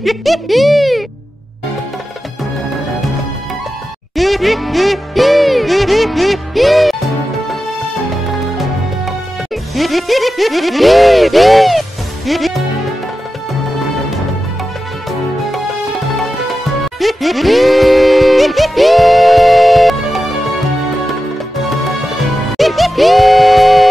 Hmm.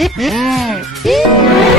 Hum.